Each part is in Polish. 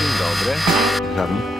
Dzień dobry. Nami.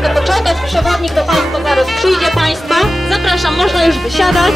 chwileczkę poczekać, przewodnik do Państwa zaraz przyjdzie Państwa. Zapraszam, można już wysiadać.